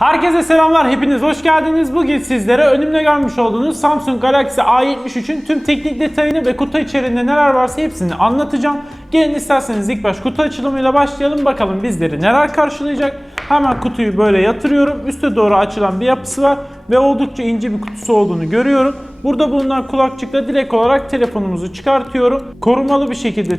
Herkese selamlar, hepiniz hoş geldiniz. Bugün sizlere önümde görmüş olduğunuz Samsung Galaxy A73'ün tüm teknik detayını ve kutu içerisinde neler varsa hepsini anlatacağım. Gelin isterseniz ilk baş kutu açılımıyla başlayalım. Bakalım bizleri neler karşılayacak. Hemen kutuyu böyle yatırıyorum. Üste doğru açılan bir yapısı var ve oldukça ince bir kutusu olduğunu görüyorum. Burada bulunan kulakçıkla direkt olarak telefonumuzu çıkartıyorum. Korumalı bir şekilde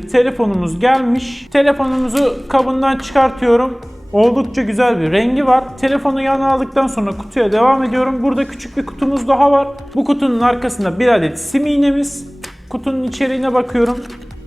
telefonumuz gelmiş. Telefonumuzu kabından çıkartıyorum. Oldukça güzel bir rengi var. Telefonu yana aldıktan sonra kutuya devam ediyorum. Burada küçük bir kutumuz daha var. Bu kutunun arkasında bir adet sim iğnemiz. Kutunun içeriğine bakıyorum.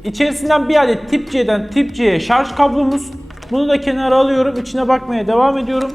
İçerisinden bir adet tip C'den tip C'ye şarj kablomuz. Bunu da kenara alıyorum. İçine bakmaya devam ediyorum.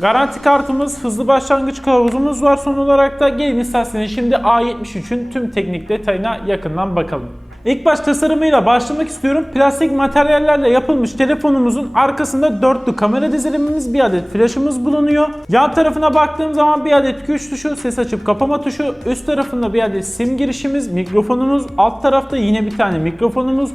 Garanti kartımız, hızlı başlangıç kılavuzumuz var son olarak da. Gelin isterseniz şimdi A73'ün tüm teknik detayına yakından bakalım. İlk baş tasarımıyla başlamak istiyorum. Plastik materyallerle yapılmış telefonumuzun arkasında dörtlü kamera dizilimimiz, bir adet flaşımız bulunuyor. Yan tarafına baktığım zaman bir adet güç tuşu, ses açıp kapama tuşu, üst tarafında bir adet sim girişimiz, mikrofonumuz, alt tarafta yine bir tane mikrofonumuz,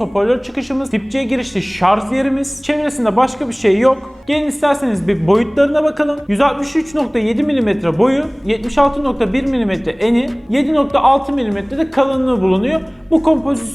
hoparlör çıkışımız, tip C girişli şarj yerimiz. Çevresinde başka bir şey yok. Gelin isterseniz bir boyutlarına bakalım. 163.7 mm boyu, 76.1 mm eni, 7.6 mm de kalınlığı bulunuyor. Bu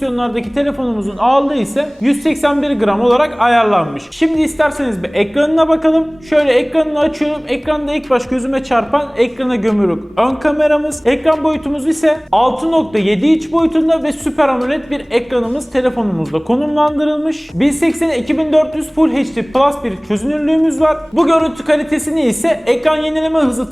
kompozisyonlardaki telefonumuzun ağırlığı ise 181 gram olarak ayarlanmış. Şimdi isterseniz bir ekranına bakalım. Şöyle ekranını açıyorum. Ekranda ilk baş gözüme çarpan ekrana gömülük ön kameramız. Ekran boyutumuz ise 6.7 inç boyutunda ve Super AMOLED bir ekranımız telefonumuzda konumlandırılmış. 1080'e 2400 Full HD Plus bir çözünürlüğümüz var. Bu görüntü kalitesini ise ekran yenileme hızı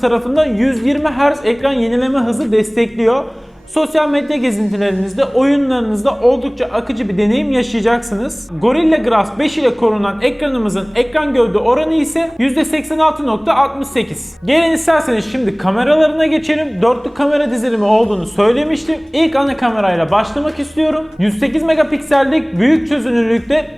tarafından 120 Hz ekran yenileme hızı destekliyor. Sosyal medya gezintilerinizde, oyunlarınızda oldukça akıcı bir deneyim yaşayacaksınız. Gorilla Glass 5 ile korunan ekranımızın ekran gövde oranı ise %86.68. Gelin isterseniz şimdi kameralarına geçelim. Dörtlü kamera dizilimi olduğunu söylemiştim. İlk ana kamerayla başlamak istiyorum. 108 megapiksellik büyük çözünürlükte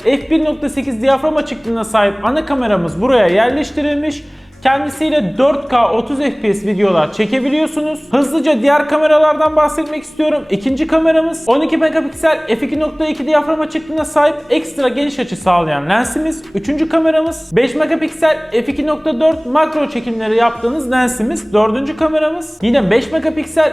f1.8 diyafram açıklığına sahip ana kameramız buraya yerleştirilmiş. Kendisiyle 4K 30 FPS videolar çekebiliyorsunuz. Hızlıca diğer kameralardan bahsetmek istiyorum. İkinci kameramız 12 megapiksel f2.2 diyafram açıklığına sahip ekstra geniş açı sağlayan lensimiz. Üçüncü kameramız 5 megapiksel f2.4 makro çekimleri yaptığınız lensimiz. Dördüncü kameramız yine 5 megapiksel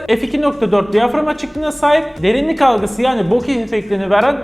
f2.4 diyafram açıklığına sahip derinlik algısı yani bokeh efektini veren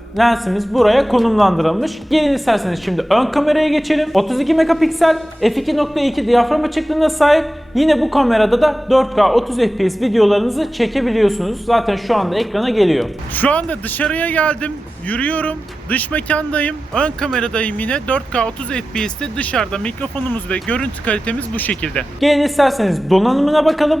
lensimiz buraya konumlandırılmış. Gelin isterseniz şimdi ön kameraya geçelim. 32 megapiksel f2.2 diyafram açıklığına sahip. Yine bu kamerada da 4K 30 FPS videolarınızı çekebiliyorsunuz. Zaten şu anda ekrana geliyor. Şu anda dışarıya geldim. Yürüyorum. Dış mekandayım. Ön kameradayım yine. 4K 30 FPS'te dışarıda mikrofonumuz ve görüntü kalitemiz bu şekilde. Gelin isterseniz donanımına bakalım.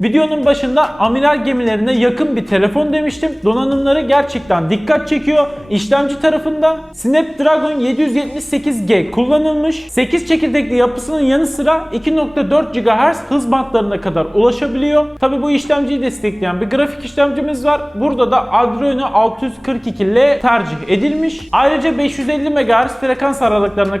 Videonun başında amiral gemilerine yakın bir telefon demiştim. Donanımları gerçekten dikkat çekiyor. İşlemci tarafında Snapdragon 778G kullanılmış. 8 çekirdekli yapısının yanı sıra 2.4 GHz hız bantlarına kadar ulaşabiliyor. Tabi bu işlemciyi destekleyen bir grafik işlemcimiz var. Burada da Adreno 642L tercih edilmiş. Ayrıca 550 MHz frekans aralıklarına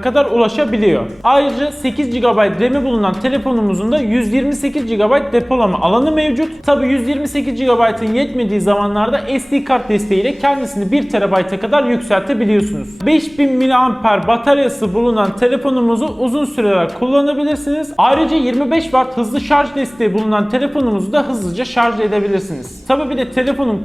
kadar ulaşabiliyor. Ayrıca 8 GB RAM'i bulunan telefonumuzun da 128 GB depolama alanı mevcut. Tabi 128 GB'ın yetmediği zamanlarda SD kart desteğiyle kendisini 1 TB'a kadar yükseltebiliyorsunuz. 5000 mAh bataryası bulunan telefonumuzu uzun süreler kullanabilirsiniz. Ayrıca 25 Watt hızlı şarj desteği bulunan telefonumuzu da hızlıca şarj edebilirsiniz. Tabi bir de telefonun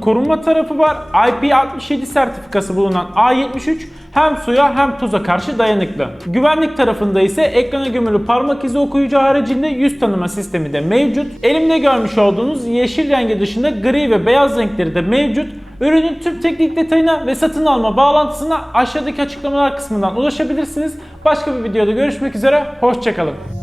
korunma tarafı var. IP67 sertifikası bulunan A73 hem suya hem toza karşı dayanıklı. Güvenlik tarafında ise ekrana gömülü parmak izi okuyucu haricinde yüz tanıma sistemi de mevcut. Elimde görmüş olduğunuz yeşil rengi dışında gri ve beyaz renkleri de mevcut. Ürünün tüm teknik detayına ve satın alma bağlantısına aşağıdaki açıklamalar kısmından ulaşabilirsiniz. Başka bir videoda görüşmek üzere, hoşçakalın.